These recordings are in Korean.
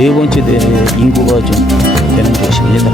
네 번째 대 인구가 좀 되는 곳입니다.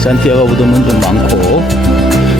산티아고보다 좀 많고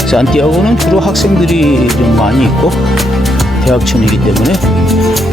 산티아고는 주로 학생들이 좀 많이 있고 대학촌이기 때문에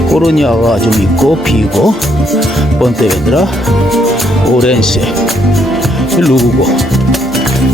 코로니아가 좀 있고 비고 본테베드라 오렌세 루고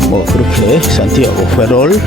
뭐 그렇게 산티아고 페롤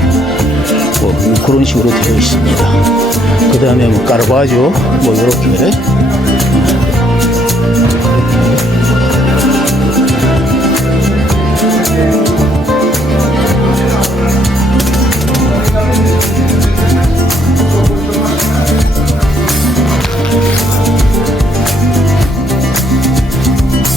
뭐 그런 식으로 되어 있습니다. 그 다음에 뭐 까르바조 뭐 이렇게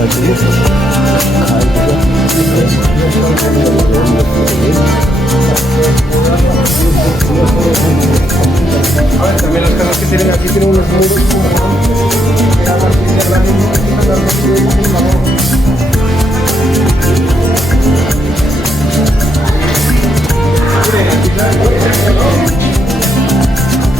가이드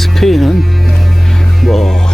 스페인은 뭐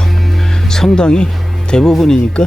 상당히 대부분이니까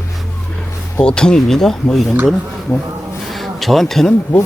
보통입니다. 뭐 이런 거는 뭐 저한테는 뭐,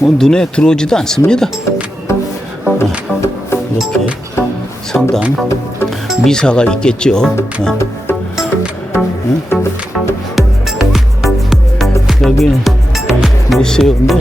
뭐 눈에 들어오지도 않습니다. 어, 이렇게 성당 미사가 있겠죠. 어. 응? 여기는 무세요인데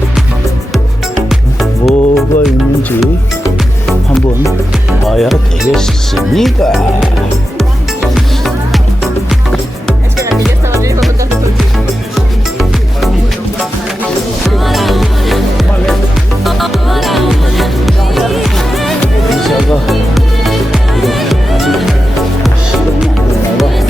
뭐가 있는지 한번 봐야 되겠습니다.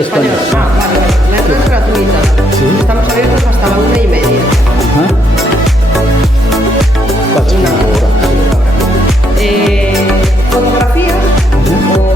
Español, español. Ah, vale, vale. La entrada es gratuita. Sí. Estamos abiertos hasta la una y media. Ajá. Cuatro horas. Eh, fotografía o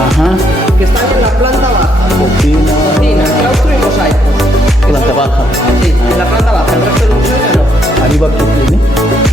Ajá. que están en la planta baja. Cocina, Cocina, claustro y mosaicos. planta baja. Sí, en la planta baja. El resto del museo ya no. Arriba que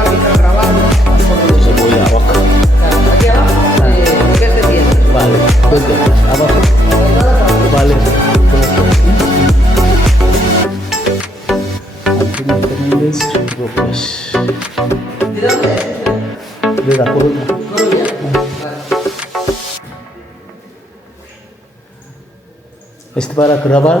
para grabar.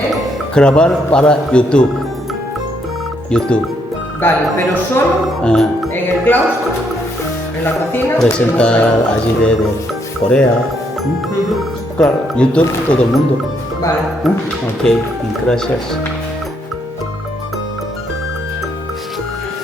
¿Eh? Grabar para YouTube. YouTube. Vale, pero solo Ah, en el claustro, en la cocina. presentar allí de, de Corea. ¿Mm? Ujú. tocar YouTube todo el mundo. Vale. ¿eh? Ok, gracias.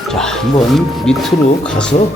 자, 한번 밑으로 가서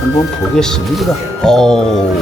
한번 보겠습니다. 오,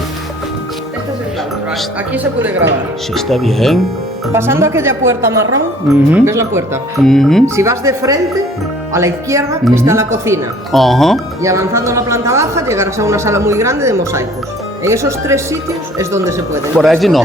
Aquí se puede grabar. si está bien. Pasando aquella puerta marrón, Ujú. ¿ves la puerta? Ujú. Si vas de frente, a la izquierda, está la cocina. Y avanzando a la planta baja, llegarás a una sala muy grande de mosaicos. En esos tres sitios es donde se puede. Por allí no.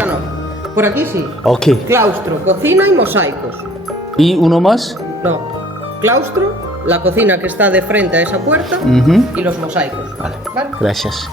Por aquí sí. Ok. Claustro, cocina y mosaicos. ¿Y uno más? No. Claustro, la cocina que está de frente a esa puerta y los mosaicos. Vale. ¿Vale? Gracias.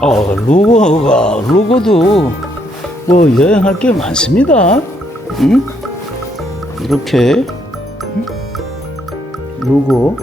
어, 루거가, 루거도 뭐 여행할 게 많습니다. 응? 이렇게. 응? 루거.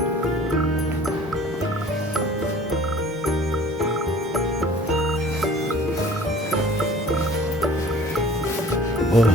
뭐,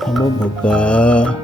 한번 볼까?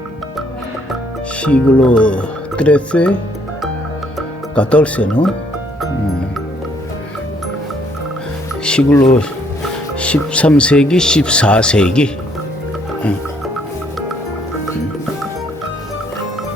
siglo XIII, XIV, ¿no? Siglo 13세기, 14세기. 음. 음.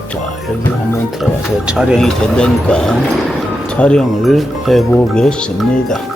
자, 여기 한번 들어가서 촬영이 된다니까 촬영을 해보겠습니다.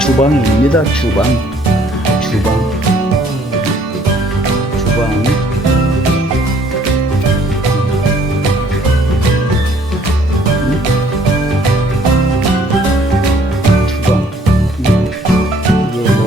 주방입니다. 주방, 주방, 주방. 주방. 이게 뭐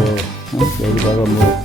어? 여기다가 뭐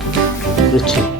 그렇지.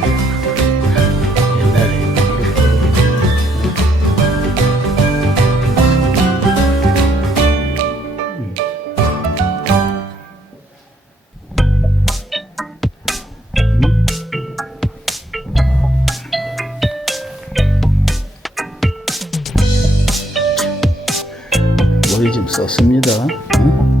썼습니다. 응?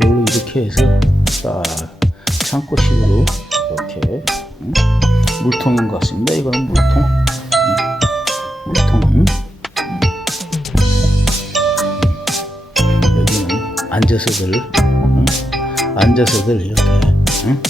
돌로 이렇게 해서 딱 창고식으로 이렇게 응? 물통인 것 같습니다. 이거는 물통. 응? 물통. 응? 여기는 앉아서들 응? 앉아서들 이렇게 응?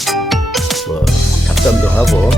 뭐 잡담도 하고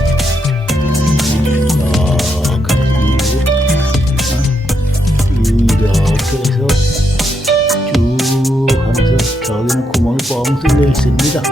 뻥 뚫려 있습니다.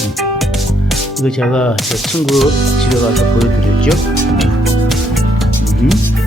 음. 이거 제가 제 친구 집에 가서 보여드렸죠. 음.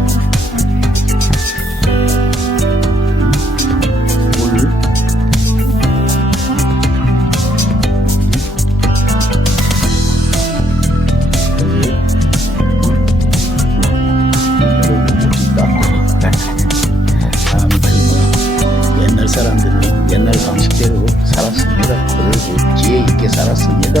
살았습니다. 그리고 지혜 있게 살았습니다.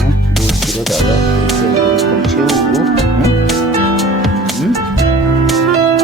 응? 물 길어다가 이렇게 채우고?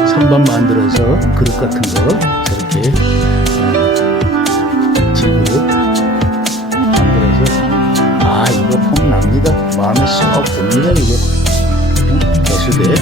선반 만들어서 그릇 같은 거 저렇게 어, 집으로 만들어서 아 이거 폼 납니다. 마음에 쏙 듭니다 이거 응? 개수대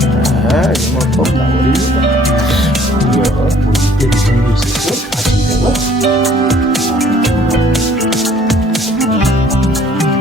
자, 아, 이거 뭐 나버립니다. 이거 뭐 이때 게 있었어?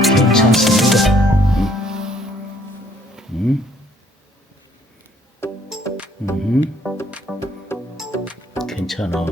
괜찮습니다. 음. 음. 음. 괜찮아.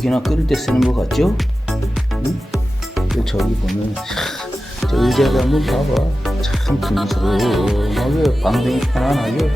국이나 끓일 때 쓰는 것 같죠? 응? 또 저기 보면 저 의자를 한번 봐봐 참 든든하게 방댕이 편안하게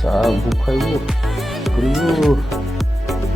싹 목하이고 그리고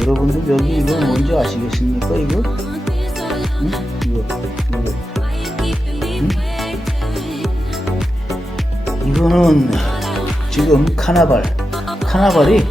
여러분들 여기 이거 뭔지 아시겠습니까 이거? 응? 이거 이거 응? 이거는 지금 카나발 카나발이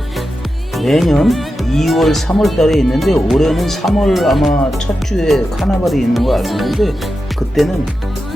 매년 2월 3월 달에 있는데 올해는 3월 아마 첫 주에 카나발이 있는 거 알고 있는데 그때는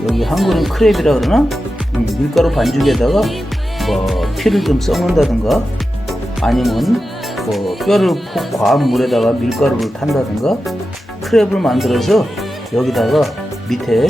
여기 한국은 크랩이라 그러나 음, 밀가루 반죽에다가 뭐 피를 좀 썩는다든가 아니면 뭐 뼈를 푹 과한 물에다가 밀가루를 탄다든가 크랩을 만들어서 여기다가 밑에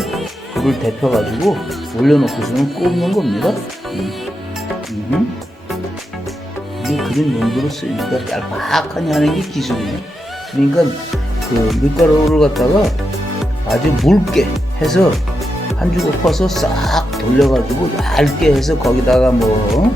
불을 데펴가지고 올려놓고서는 굽는 겁니다. 음. 음. 이게 그런 용도로 쓰니까 얄팍하니 하는 게 기술이에요. 그러니까 그 밀가루를 갖다가 아주 묽게 해서 한 주걱 퍼서 싹 돌려가지고 얇게 해서 거기다가 뭐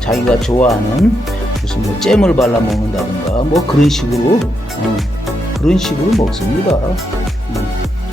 자기가 좋아하는 무슨 뭐 잼을 발라 먹는다든가 뭐 그런 식으로 어, 그런 식으로 먹습니다. 음,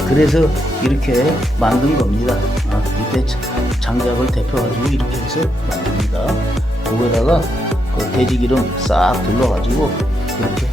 그래서 이렇게 만든 겁니다. 아, 자- 장작을 데펴가지고 이렇게 해서 만듭니다. 거기다가 그 돼지 기름 싹 둘러가지고 이렇게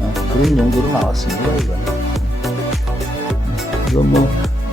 어, 그런 용도로 나왔습니다. 이거는. 이거 뭐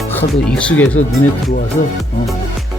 하도 익숙해서 눈에 들어와서 어,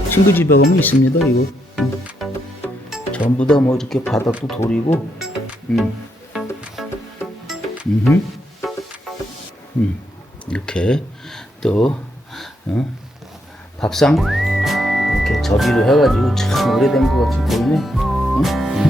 친구 집에 가면 있습니다. 이거 음. 전부 다 뭐 이렇게 바닥도 돌이고 음. 음. 이렇게 또 어, 밥상 이렇게 접이로 해가지고 참 오래된 것 같이 보이네. 응?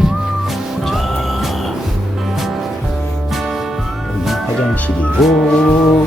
화장실이고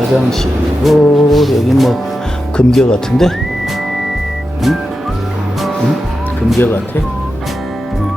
화장실이고 여기 뭐 금괴 같은데? 응? 응? 금괴 같아? 응.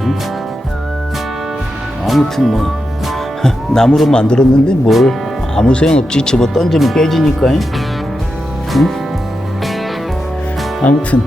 응? 아무튼 뭐 나무로 만들었는데 뭘 아무 소용없지 집어 던지면 깨지니까 응? 아무튼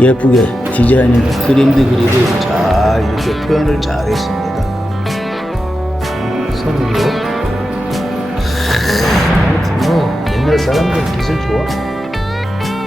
예쁘게 디자인 그림도 그리고 잘 이렇게 표현을 잘 했습니다 옛날 사람들 기술 좋아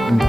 응.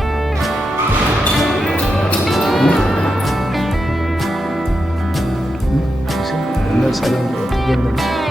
응? 그래서 옛날 사람들 어떻게 했는지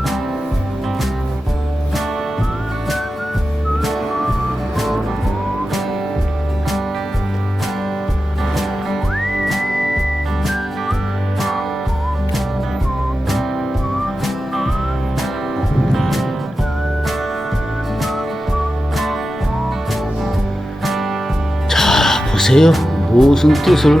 자, 보세요. 무슨 뜻을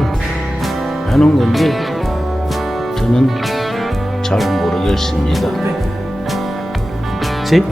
해놓은 건지 저는 잘 모르겠습니다. ¿Sí?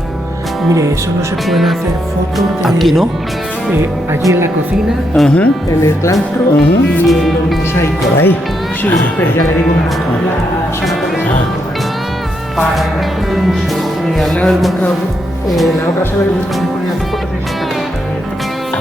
Mire, solo se pueden hacer fotos de... Aquí no? Eh, allí en la cocina, Ajá. en el claustro Ujú. y en los mosaicos. Por ahí. Sí, pero ya le digo, la, la sala de Para el resto del museo, eh, al lado del mostrador, eh, la otra sala del museo se pueden hacer fotos es esta puerta.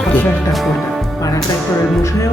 Aquí. Pasa esta puerta. Para el resto del museo,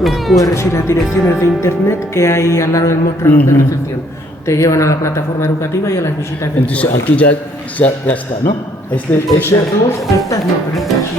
los QRs y las direcciones de internet que hay al lado del mostrador de recepción. Te llevan a la plataforma educativa y a las visitas Entonces virtuales. aquí ya, ya, ya está, ¿no? Este, este, Estas dos, estas no, pero estas sí.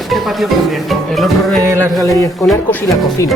Este patio cubierto. El otro de las galerías con arcos y la cocina.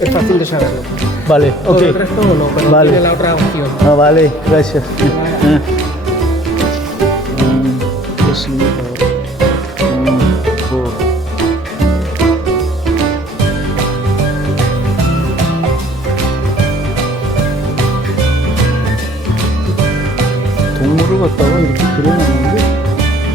Es fácil de saberlo. vale, Todo ok. el resto no, pero Vale. tiene la otra opción. Ah, vale, gracias. 음, 있습니다. 음, 뭐. 동물을 갖다가 이렇게 그려놨는데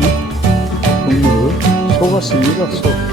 응? 동물을 속았습니다 소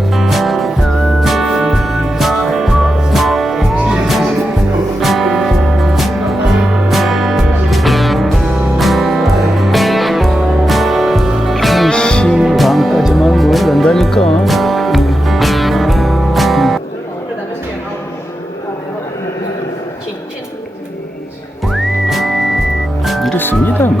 이렇습니다. 뭐.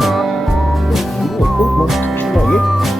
뭐, 뭐, 뭐 특출나게.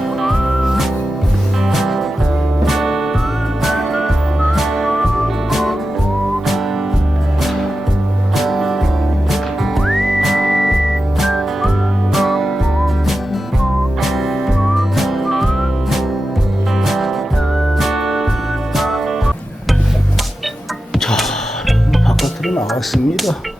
바깥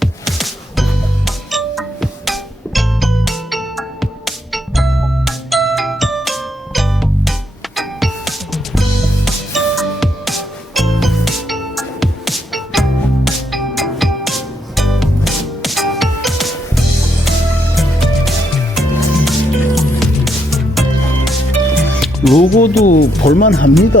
로고도 볼만합니다.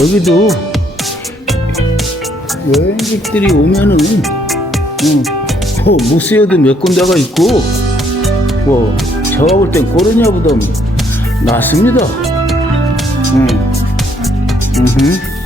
여기도 여행객들이 오면은 음, 어, 무스에도 몇 군데가 있고 뭐 제가 볼땐 코로냐보다 낫습니다. 음. 음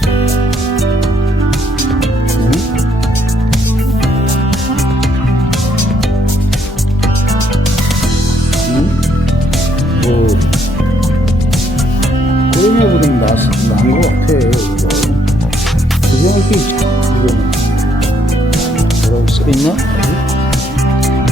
뭐라고 써있나?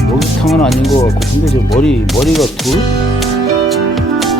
목욕탕은 아닌 것 같고 근데 저 머리 머리가 둘?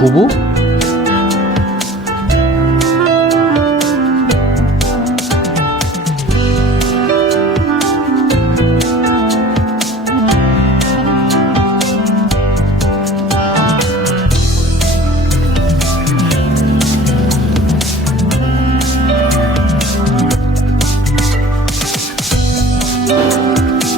부부?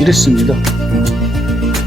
이랬습니다.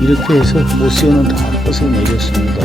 이렇게 해서 모스연은 다 끝을 내렸습니다.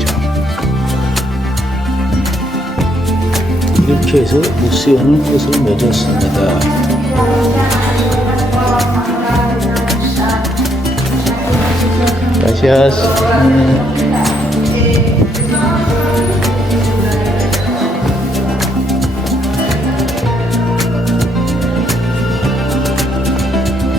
자. 이렇게 해서 끝을 맺었습니다. Gracias.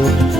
이뉴